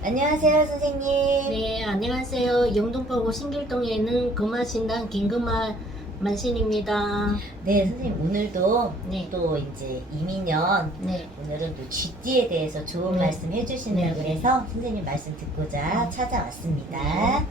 안녕하세요, 선생님. 네, 안녕하세요. 영동포구 신길동에 있는 금화신당 김금화 만신입니다. 네, 선생님 오늘도 네. 또 이제 이민년 네, 오늘은 또 GD에 대해서 좋은 네. 말씀 해주신다고 네. 해서 선생님 말씀 듣고자 찾아왔습니다.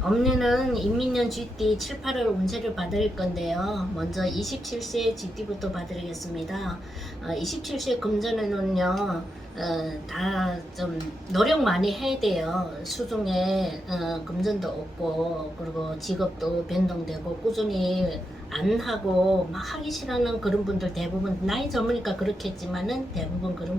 엄니는 인민년 GT 7, 8월 운세를 받을 건데요. 먼저 27세 GT부터 받으겠습니다. 어, 27세 금전에는요, 어, 다좀 노력 많이 해야 돼요. 수중에 어, 금전도 없고, 그리고 직업도 변동되고, 꾸준히 안 하고 막 하기 싫어하는 그런 분들 대부분 나이 젊으니까 그렇겠지만은 대부분 그런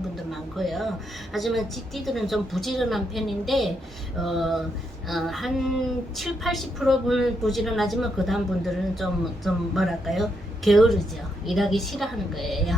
분들 많고요. 하지만 GT들은 좀 부지런한 편인데 어, 어, 한 7, 80%분 부지런하지만 그 다음 분들은 좀, 좀 뭐랄까요? 게으르죠. 일하기 싫어하는 거예요.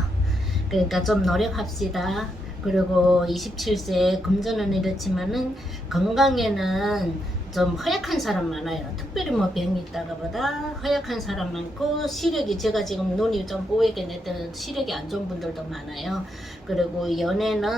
그러니까 좀 노력합시다. 그리고 27세 금전은 이렇지만은 건강에는 좀 허약한 사람 많아요. 특별히 뭐 병이 있다가 보다 허약한 사람 많고 시력이 제가 지금 눈이 좀 뽀얗게 냈던 시력이 안 좋은 분들도 많아요. 그리고 연애는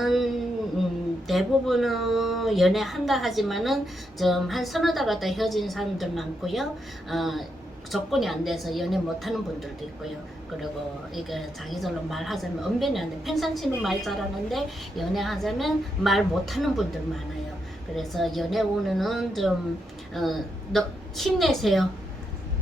음, 대부분은 연애한다 하지만은 좀 한 서너 달 갔다 헤어진 사람들 많고요. 어, 조건이 안 돼서 연애 못하는 분들도 있고요. 그리고 이게 자기들로 말하자면 언변이 안 돼. 평상시는 말 잘하는데 연애하자면 말 못하는 분들 많아요. 그래서 연애 운은 좀 어, 너, 힘내세요.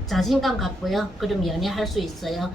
자신감 갖고요. 그럼 연애할 수 있어요.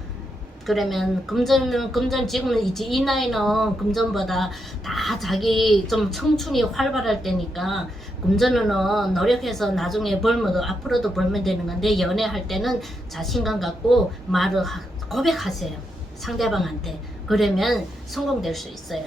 그러면 금전은 금전 지금은 이제 이 나이는 금전보다 다 자기 좀 청춘이 활발할 때니까 금전은 노력해서 나중에 벌면 앞으로도 벌면 되는 건데 연애할 때는 자신감 갖고 말을 하- 고백하세요 상대방한테 그러면 성공될 수 있어요.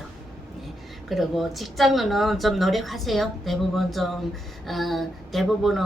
예. 그리고 직장은 좀 노력하세요. 대부분 좀 어, 대부분은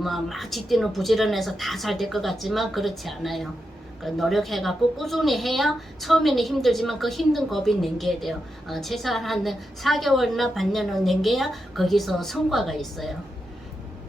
뭐막 직디는 부지런해서 다 잘 될 것 같지만 그렇지 않아요. 그 노력해갖고 꾸준히 해야 처음에는 힘들지만 그 힘든 고비 넘겨야 돼요. 어, 최소한 한 4개월이나 반년은 넘겨야 거기서 성과가 있어요.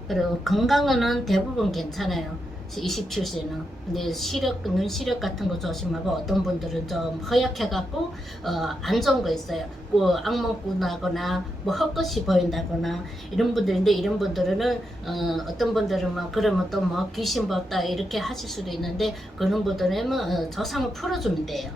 그리고 건강은 대부분 괜찮아요. 27세는. 근데 시력, 눈 시력 같은 거 조심하고 어떤 분들은 좀 허약해 갖고 어, 안 좋은 거 있어요. 뭐 악몽 꾸 나거나 뭐 헛것이 보인다거나 이런 분들인데 이런 분들은 어, 어떤 분들은 뭐 그러면 또 뭐 귀신 봤다 이렇게 하실 수도 있는데 그런 분들은 어, 조상을 풀어주면 돼요.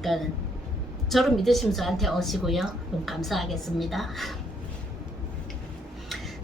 그러니까 저를 믿으시면서 저한테 오시고요. 그럼 감사하겠습니다.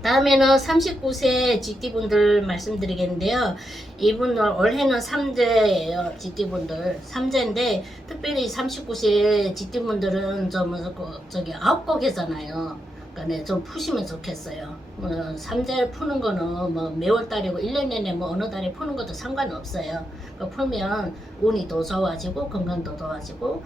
다음에는 39세 GT분들 말씀드리겠는데요. 이분들 올해는 3제예요. GT분들 3제인데 특별히 39세 GT분들은 좀 그, 저기 아홉 곡이잖아요. 그러니까 좀 푸시면 좋겠어요. 뭐 3제 푸는 거는 뭐 매월 달이고 1년 내내 뭐 어느 달에 푸는 것도 상관없어요. 그 풀면 운이 더 좋아지고 건강도 좋아지고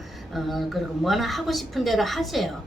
어 그리고 뭐나 하고 싶은 대로 하세요.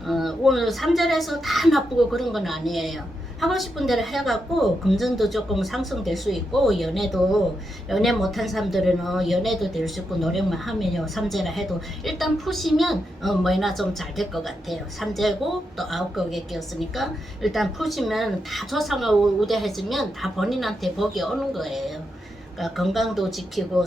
어, 오늘 삼절에서 다 나쁘고 그런 건 아니에요. 하고 싶은 대로 해갖고 금전도 조금 상승될 수 있고 연애도 연애 못한 사람들은 어, 연애도 될 수 있고 노력만 하면요 삼재라 해도 일단 푸시면 어, 뭐나 좀 잘 될 것 같아요. 삼재고 또 아홉 곡에 끼었으니까 일단 푸시면 다 조상을 우대해주면 다 본인한테 복이 오는 거예요. 그러니까 건강도 지키고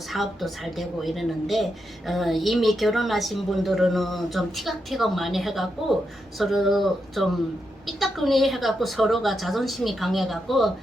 사업도 잘 되고 이러는데 어, 이미 결혼하신 분들은 어, 좀 티각티각 많이 해갖고 서로 좀 삐딱거리 해갖고 서로가 자존심이 강해갖고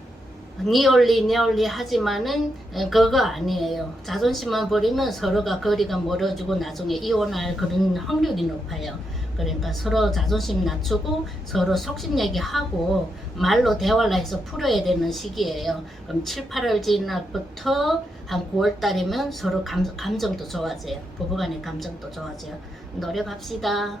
니올리 니올리 하지만은 에, 그거 아니에요. 자존심만 버리면 서로가 거리가 멀어지고 나중에 이혼할 그런 확률이 높아요. 그러니까 서로 자존심 낮추고 서로 속심 얘기하고 말로 대화를 해서 풀어야 되는 시기예요. 그럼 7, 8월 지나부터 한 9월 달이면 서로 감, 감정도 좋아져요. 부부간의 감정도 좋아져요. 노력합시다.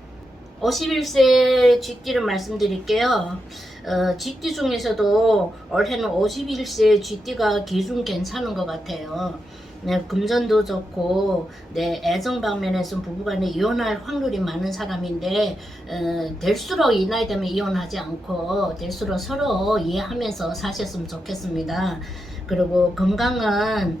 51세 쥐띠를 말씀드릴게요. 어, 쥐띠 중에서도 올해는 51세 쥐띠가 기준 괜찮은 것 같아요. 네, 금전도 좋고, 네, 애정 방면에서 부부간에 이혼할 확률이 많은 사람인데, 어, 될수록 이 나이 되면 이혼하지 않고, 될수록 서로 이해하면서 사셨으면 좋겠습니다. 그리고 건강은,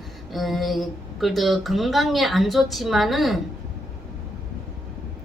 에, 그래도 건강에 안 좋지만은,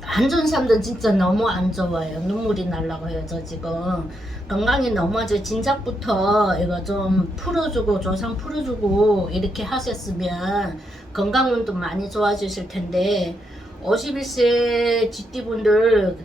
안 좋은 사람들은 진짜 너무 안 좋아요. 눈물이 날라고 해요, 저 지금. 건강이 너무 안 좋아요. 진작부터 이거 좀 풀어주고, 조상 풀어주고, 이렇게 하셨으면 건강운도 많이 좋아지실 텐데, 51세 GT분들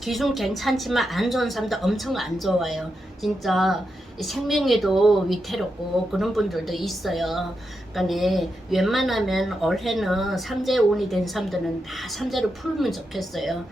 기준 괜찮지만 안 좋은 사람들 엄청 안 좋아요. 진짜 생명에도 위태롭고 그런 분들도 있어요. 그러니까 웬만하면 올해는 삼재운이 된 사람들은 다 삼재를 풀면 좋겠어요.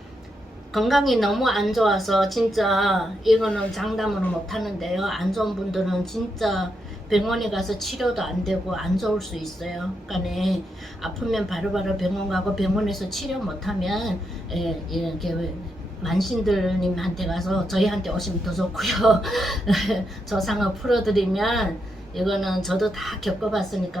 건강이 너무 안 좋아서 진짜 이거는 장담은 못 하는데요. 안 좋은 분들은 진짜 병원에 가서 치료도 안 되고 안 좋을 수 있어요. 그러니까 아프면 바로바로 병원 가고 병원에서 치료 못하면 예, 이렇게 만신들님한테 가서 저희한테 오시면 더 좋고요. 저 상을 풀어드리면 이거는 저도 다 겪어봤으니까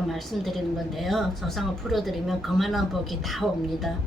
말씀드리는 건데요. 저 상을 풀어드리면 그만한 복이 다 옵니다.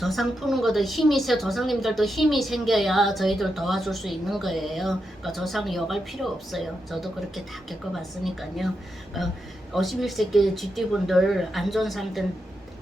저상 푸는 것도 힘이 있어 조상님들도 힘이 생겨야 저희들 도와줄 수 있는 거예요. 그러니까 저상 요갈 필요 없어요. 저도 그렇게 다 겪어봤으니까요. 그러니까 51세기 GT분들 안 좋은 사람들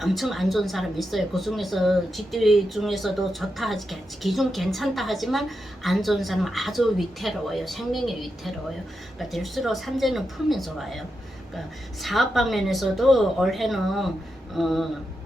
엄청 안 좋은 사람 있어요. 그 중에서 GT 중에서도 좋다 하지 기준 괜찮다 하지만 안 좋은 사람은 아주 위태로워요. 생명이 위태로워요. 그러니까 될수록 삼재는 풀면 좋아요. 그러니까 사업 방면에서도 올해는 어,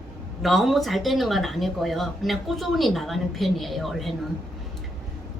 너무 잘 되는 건 아니고요. 그냥 꾸준히 나가는 편이에요. 올해는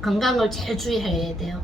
건강을 제일 주의해야 돼요.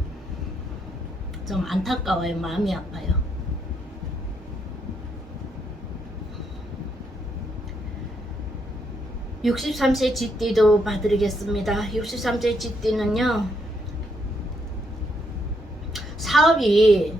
좀 안타까워요. 마음이 아파요. (63세) GT도 봐드리겠습니다 (63세) GT는요 사업이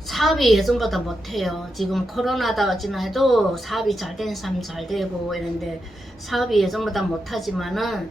사업이 예전보다 못해요. 지금 코로나다 지나도 사업이 잘 되는 사람 잘 되고 이런데 사업이 예전보다 못하지만은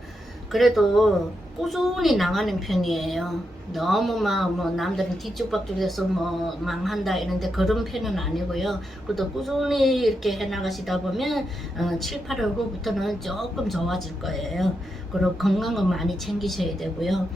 그래도 꾸준히 나가는 편이에요. 너무 막 뭐 남들은 뒤죽박죽해서 뭐 망한다 이런데 그런 편은 아니고요. 그래도 꾸준히 이렇게 해나가시다 보면 어, 7, 8월 후부터는 조금 좋아질 거예요. 그리고 건강은 많이 챙기셔야 되고요.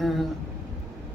어,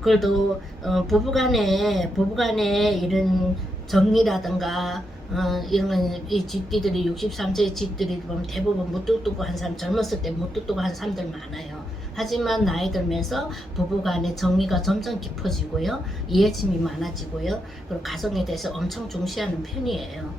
그래도 어, 부부간에 부부간에 이런 정리라든가 어, 이런 건이 집디들이 63세 집들이 보면 대부분 무뚝뚝한 한 사람 젊었을 때 무뚝뚝한 사람들 많아요. 하지만 나이 들면서 부부간의 정리가 점점 깊어지고요. 이해심이 많아지고요. 그리고 가정에 대해서 엄청 중시하는 편이에요.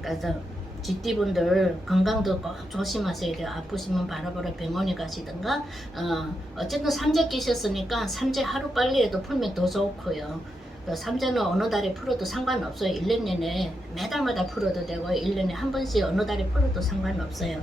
그러니까 저 GT분들 건강도 꼭 조심하셔야 돼요. 아프시면 바로바로 병원에 가시든가 어, 어쨌든 삼재 끼셨으니까 삼재 하루 빨리 해도 풀면 더 좋고요. 그 삼재는 어느 달에 풀어도 상관없어요. 1년 내내 매달마다 풀어도 되고 1년에 한 번씩 어느 달에 풀어도 상관없어요.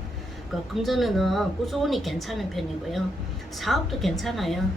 그 금전은 꾸준히 괜찮은 편이고요. 사업도 괜찮아요.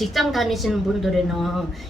직장 다니시는 분들에는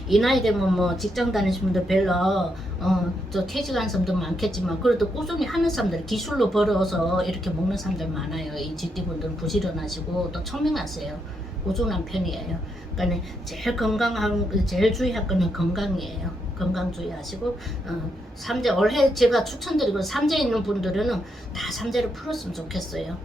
이 나이 되면 뭐 직장 다니시는 분들 별로 어저 퇴직한 사람도 많겠지만 그래도 꾸준히 하는 사람들 기술로 벌어서 이렇게 먹는 사람들 많아요. 이 GT 분들은 부지런하시고 또聰明하세요. 꾸준한 편이에요. 그러니까 제일 건강한 제일 주의할 거는 건강이에요. 건강 주의하시고 어, 삼재 올해 제가 추천드리고 삼재 있는 분들은 다 삼재를 풀었으면 좋겠어요.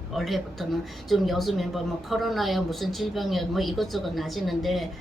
올해부터는 지금 요즘에 뭐, 뭐 코로나야 무슨 질병이야 뭐 이것저것 나지는데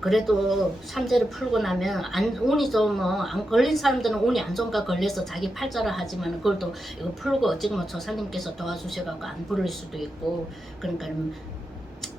그래도 삼재를 풀고 나면 안 운이 좀뭐안 걸린 사람들은 운이 안 좋은가 걸려서 자기 팔자를 하지만 그걸 또 이거 풀고 어찌 뭐 조사님께서 도와주셔갖고 안 풀릴 수도 있고 그러니까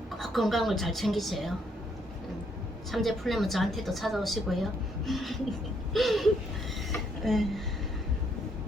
꼭 건강을 잘 챙기세요. 음, 삼재 풀려면 저한테도 찾아오시고요. 네.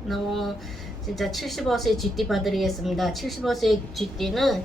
너무 진짜 75세 GT 봐드리겠습니다. 75세 GT는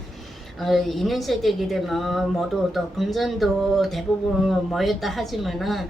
어, 2년 세대이기 되면 모두 또 금전도 대부분 모였다 하지만은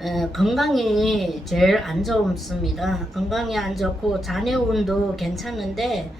어, 건강이 제일 안 좋습니다. 건강이 안 좋고 자녀 운도 괜찮은데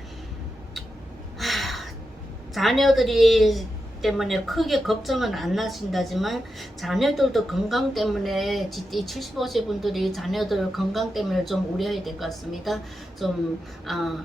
하, 자녀들이 때문에 크게 걱정은 안 나신다지만 자녀들도 건강 때문에 GT 75세 분들이 자녀들 건강 때문에 좀 우려해야 될 것 같습니다. 좀 아,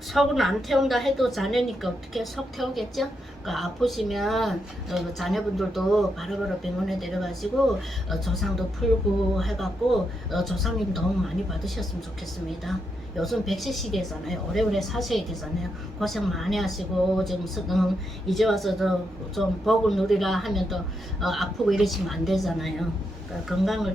속은 안 태운다 해도 자녀니까 어떻게 속 태우겠죠? 그러니까 아프시면 어, 자녀분들도 바로바로 병원에 내려가시고 어, 조상도 풀고 해갖고 어, 조상님 도움 많이 받으셨으면 좋겠습니다. 요즘 100세 시대잖아요. 오래오래 사셔야 되잖아요. 고생 많이 하시고 지금 스- 음, 이제 와서 도좀 복을 누리라 하면 또 어, 아프고 이러시면 안 되잖아요. 그러니까 건강을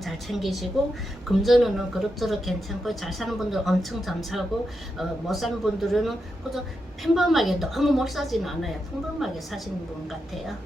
잘 챙기시고 금전은 그럭저럭 괜찮고 잘 사는 분들 엄청 잘 사고 어, 못 사는 분들은 그저 평범하게 너무 못 사지는 않아요. 평범하게 사시는 분 같아요.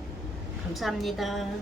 감사합니다.